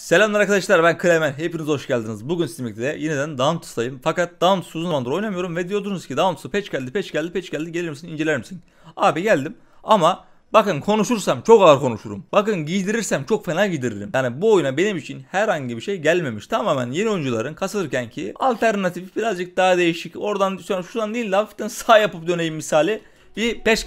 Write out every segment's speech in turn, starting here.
Selamlar arkadaşlar ben Klemen. Hepiniz hoş geldiniz. Bugün Steam'de yeniden Dauntless'tayım. Fakat Dauntless uzun zamandır oynamıyorum ve diyordunuz ki Dauntless'a patch geldi, patch geldi, patch geldi. Gelir misin, inceler misin? Abi geldim ama bakın konuşursam çok ağır konuşurum. Bakın giydirirsem çok fena giydiririm. Yani bu oyuna benim için herhangi bir şey gelmemiş. Tamamen yeni oyuncuların kasılırken ki alternatif birazcık daha değişik. Oradan şuradan değil de hafiften sağ yapıp döneyim misali bir patch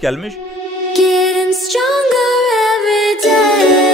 gelmiş. Getting stronger every day.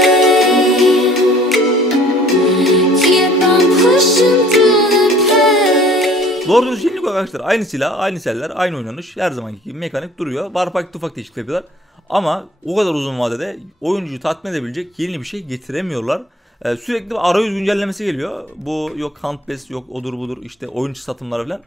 Doğru düz yenilik yok arkadaşlar. Aynı silah, aynı seller, aynı oynanış. Her zamanki gibi mekanik duruyor. Warpack tufak değişiklik yapıyorlar. Ama o kadar uzun vadede oyuncuyu tatmin edebilecek yeni bir şey getiremiyorlar. Ee, sürekli arayüz güncellemesi geliyor. Bu yok Hunt Pass, yok odur budur işte oyuncu satımları falan.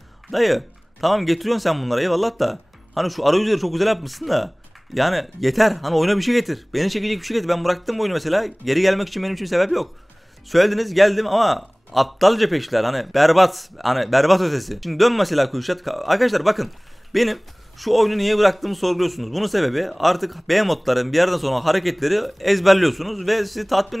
Dayı tamam getiriyorsun sen bunları eyvallah da. Hani şu arayüzleri çok güzel yapmışsın da. Yani yeter. Hani oyuna bir şey getir. Beni çekecek bir şey getir. Ben bıraktım oyunu mesela. Geri gelmek için benim için sebep yok. Söylediniz geldim ama aptalca peşler hani berbat hani berbat ötesi. Şimdi dön mesela Kuşat. Arkadaşlar bakın benim şu oyunu niye bıraktığımı sorguluyorsunuz. Bunun sebebi artık B modların bir yerden sonra hareketleri ezberliyorsunuz ve sizi tatmin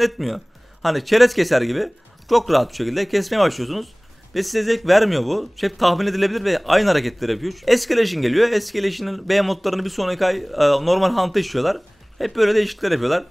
etmiyor. Hani çerez keser gibi çok rahat bir şekilde kesmeye başlıyorsunuz. Ve size zevk vermiyor bu. Hep tahmin edilebilir ve aynı hareketleri yapıyor. Escalation geliyor. Escalation'ın B modlarını bir sonraki ay e, normal Hunt'a işliyorlar. Hep böyle değişiklikler yapıyorlar.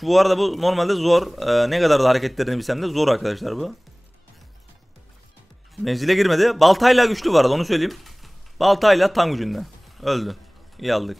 Şu bu arada bu normalde zor. Ee, ne kadar da hareketlerini bilsem de zor arkadaşlar bu. Menzile girmedi. Baltayla güçlü var onu söyleyeyim. Baltayla tam gücünde. Öldü. İyi aldık.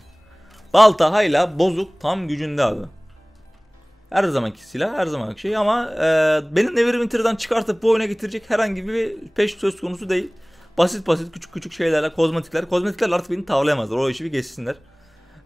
Balta hala bozuk tam gücünde abi. Her zamanki silah her zamanki şey ama e, benim Neverwinter'dan çıkartıp bu oyuna getirecek herhangi bir peş söz konusu değil. Basit basit küçük küçük şeylerle kozmetikler. Kozmetikler artık beni tavlayamazlar. O işi bir geçsinler.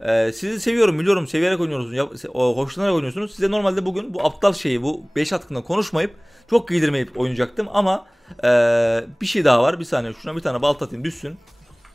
Ee, sizi seviyorum biliyorum seviyerek oynuyorsunuz ya, se- o, hoşlanarak oynuyorsunuz. Size normalde bugün bu aptal şeyi bu 5 hakkında konuşmayıp çok giydirmeyip oynayacaktım ama ee, bir şey daha var bir saniye şuna bir tane balta atayım düşsün.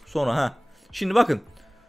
Sonra ha. Şimdi bakın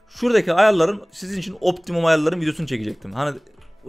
şuradaki ayarlarım sizin için optimum ayarların videosunu çekecektim. Hani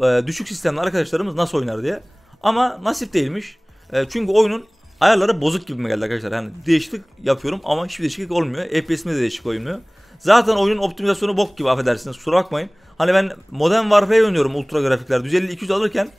ee, düşük sistemli arkadaşlarımız nasıl oynar diye. Ama nasip değilmiş. Ee, çünkü oyunun ayarları bozuk gibi geldi arkadaşlar. Yani değişiklik yapıyorum ama hiçbir değişiklik olmuyor. FPS'imde de değişiklik olmuyor. Zaten oyunun optimizasyonu bok gibi affedersiniz kusura bakmayın. Hani ben Modern Warfare oynuyorum ultra grafikler 150-200 alırken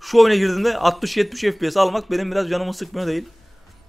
şu oyuna girdiğimde 60-70 FPS almak benim biraz canımı sıkmıyor değil.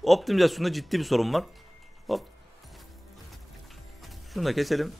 Optimizasyonda ciddi bir sorun var. Hop. Şunu da keselim.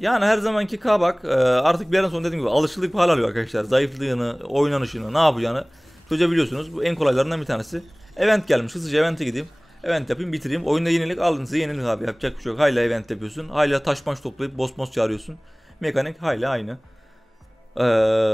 Yani her zamanki kabak e, artık bir yerden sonra dediğim gibi alışıldık hal alıyor arkadaşlar. Zayıflığını, oynanışını, ne yapacağını çözebiliyorsunuz. Bu en kolaylarından bir tanesi. Event gelmiş. Hızlıca event'e gideyim. Event yapayım bitireyim. Oyunda yenilik aldın size yenilik abi. Yapacak bir şey yok. Hala event yapıyorsun. Hala taş maç toplayıp boss boss çağırıyorsun. Mekanik hala aynı. Ee,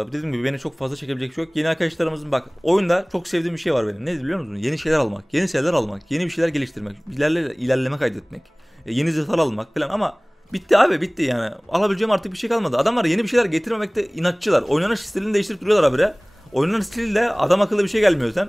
dediğim gibi beni çok fazla çekebilecek bir şey yok. Yeni arkadaşlarımızın bak oyunda çok sevdiğim bir şey var benim. Ne biliyor musunuz? Yeni şeyler almak. Yeni şeyler almak. Yeni bir şeyler geliştirmek. İlerle, ilerleme kaydetmek. E, yeni zırhlar almak falan ama bitti abi bitti yani. Alabileceğim artık bir şey kalmadı. Adamlar yeni bir şeyler getirmemekte inatçılar. Oynanış stilini değiştirip duruyorlar habire. Oynanış stiliyle adam akıllı bir şey gelmiyor sen.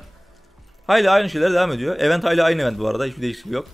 Hala aynı şeyler devam ediyor. Event hala aynı event bu arada. Hiçbir değişiklik yok.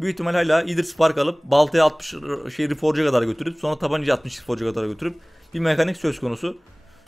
Büyük ihtimal hala Either Spark alıp baltaya 60 şey Reforge'a kadar götürüp sonra tabancayı 60 Reforge'a kadar götürüp bir mekanik söz konusu.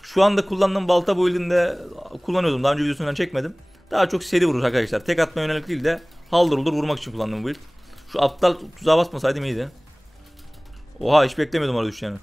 Şu anda kullandığım balta build'inde kullanıyordum. Daha önce videosundan çekmedim. Daha çok seri vurur arkadaşlar. Tek atma yönelik değil de haldır olur vurmak için kullandığım build. Şu aptal tuzağa basmasaydım iyiydi. Oha hiç beklemiyordum orada düşeceğini.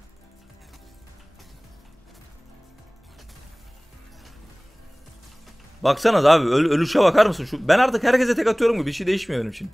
Baksanız abi öl ölüşe bakar mısın? Şu ben artık herkese tek atıyorum gibi bir şey değişmiyor benim için.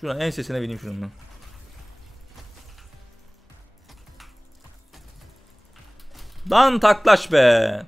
Şuna en sesine bineyim şunun. Lan taklaş be.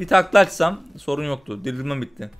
Bir taklaçsam sorun yoktu. Dirilmem bitti.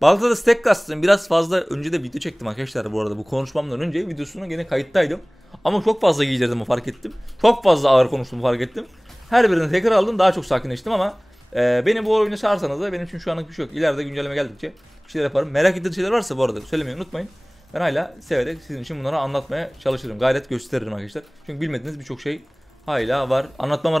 Baltada stack kastım. Biraz fazla önce de video çektim arkadaşlar bu arada. Bu konuşmamdan önce videosunu gene kayıttaydım. Ama çok fazla giydirdim fark ettim. Çok fazla ağır konuştuğumu fark ettim. Her birini tekrar aldım daha çok sakinleştim ama e, beni bu oyuna çağırsanız da benim için şu anlık bir şey yok. İleride güncelleme geldikçe bir şeyler yaparım. Merak ettiğiniz şeyler varsa bu arada söylemeyi unutmayın. Ben hala severek sizin için bunları anlatmaya çalışırım. Gayret gösteririm arkadaşlar. Çünkü bilmediğiniz birçok şey hala var. Anlatmama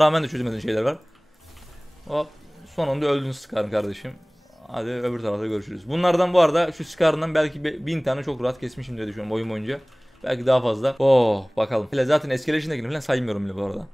rağmen de çözemediğiniz şeyler var. Hop. Sonunda öldün Scar'ın kardeşim. Hadi öbür tarafta görüşürüz. Bunlardan bu arada şu Scar'ından belki be- bin tane çok rahat kesmişim diye düşünüyorum oyun boyunca. Belki daha fazla. Oh bakalım. Hele zaten Escalation'dakini falan saymıyorum bile bu arada.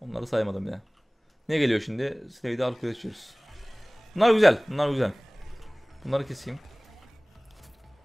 Onları saymadım bile. Ne geliyor şimdi? Slave'de Architectures. Bunlar güzel. Bunlar güzel. Bunları keseyim.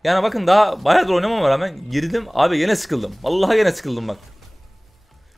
Yani bakın daha bayağıdır oynamama rağmen girdim. Abi yine sıkıldım. Vallahi yine sıkıldım bak.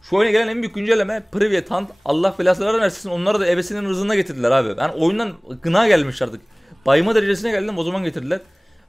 Şu oyuna gelen en büyük güncelleme Privet Hunt Allah belasını versin onları da ebesinin rızına getirdiler abi. Ben oyundan gına gelmiş artık. Bayma derecesine geldim o zaman getirdiler.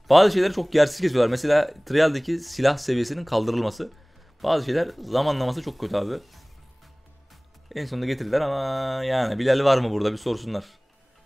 Bazı şeyleri çok yersiz kesiyorlar. Mesela Trial'deki silah seviyesinin kaldırılması. Bazı şeyler zamanlaması çok kötü abi. En sonunda getirdiler ama yani Bilal var mı burada bir sorsunlar.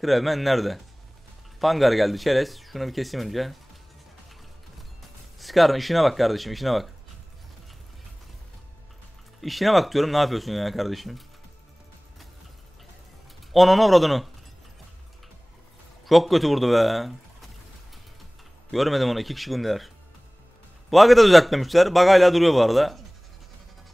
Krevmen nerede? Pangar geldi çerez. Şunu bir keseyim önce. Skar'ın işine bak kardeşim işine bak. İşine bak diyorum ne yapıyorsun ya kardeşim? Onun avradını. Çok kötü vurdu be. Görmedim onu iki kişi gönderdiler. Bug'ı da düzeltmemişler. Bug duruyor bu arada.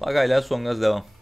Bug son gaz devam.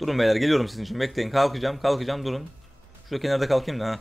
Durun beyler geliyorum sizin için bekleyin kalkacağım kalkacağım durun. Şurada kenarda kalkayım da ha.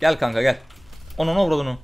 Gel kanka gel. Onu ne onu.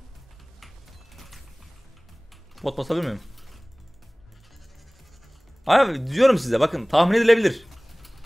Bot basabilir miyim? Abi diyorum size bakın tahmin edilebilir.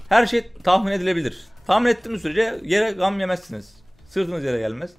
Her şey tahmin edilebilir. Tahmin ettiğiniz sürece yere gam yemezsiniz. Sırtınız yere gelmez.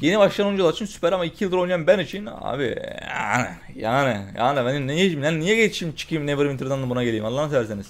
Yeni başlayan oyuncular için süper ama 2 yıldır oynayan ben için abi yani yani yani benim niye yani niye geçeyim çıkayım Neverwinter'dan da buna geleyim Allah'ını severseniz.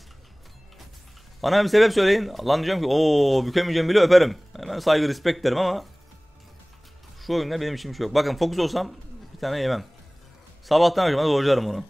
Bana bir sebep söyleyin. Lan diyeceğim ki o bükemeyeceğim bile öperim. Hemen saygı respect derim ama şu oyunda benim için yok. Bakın fokus olsam bir tane yemem. Sabahtan akşama doğrucarım onu.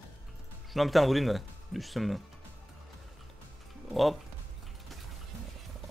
Şuna bir tane vurayım da düşsün mü? Hop.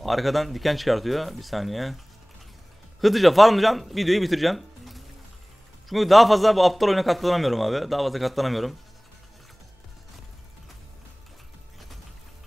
Arkadan diken çıkartıyor. Bir saniye. Hızlıca farmlayacağım. Videoyu bitireceğim. Çünkü daha fazla bu aptal oyuna katlanamıyorum abi. Daha fazla katlanamıyorum.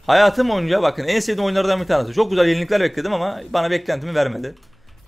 Hayatım boyunca bakın en sevdiğim oyunlardan bir tanesi. Çok güzel yenilikler bekledim ama bana beklentimi vermedi.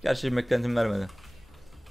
Gerçekten beklentimi vermedi.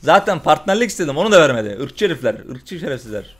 Zaten partnerlik istedim onu da vermedi. Irkçı herifler, ırkçı şerefsizler.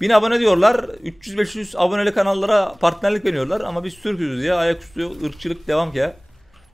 Bin abone diyorlar. 300-500 aboneli kanallara partnerlik veriyorlar ama biz Türk'üz diye ayaküstü ırkçılık devam ki ya.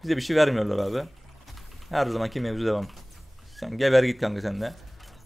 Bize bir şey vermiyorlar abi. Her zamanki mevzu devam. Sen geber git kanka sen de.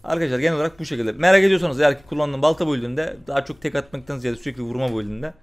Arkadaşlar genel olarak bu şekilde. Merak ediyorsanız eğer ki kullandığım balta build'inde daha çok tek atmaktan ziyade sürekli vurma build'inde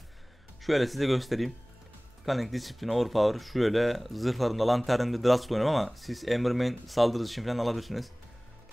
şöyle size göstereyim. Cunning, Discipline, Overpower, şöyle zırhlarında, lanterninde Drask oynuyorum ama siz Embermain saldırısı için falan alabilirsiniz.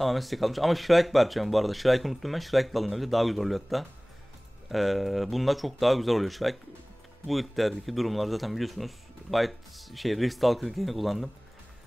Tamamen size kalmış. Ama Shrike vereceğim bu arada. Shrike unuttum ben. Shrike de alınabilir. Daha güzel oluyor hatta. Ee, bunda çok daha güzel oluyor Shrike. Bu itlerdeki durumları zaten biliyorsunuz. White şey Rift Stalker'ı kullandım.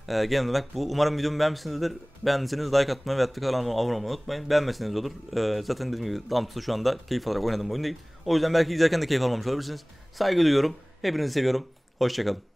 Ee, genel olarak bu. Umarım videomu beğenmişsinizdir. Beğendiyseniz like atmayı ve hatta kanalıma abone olmayı unutmayın. Beğenmeseniz olur. Ee, zaten dediğim gibi Dauntless'ı şu anda keyif alarak oynadığım oyun değil. O yüzden belki izlerken de keyif almamış olabilirsiniz. Saygı duyuyorum. Hepinizi seviyorum. Hoşçakalın.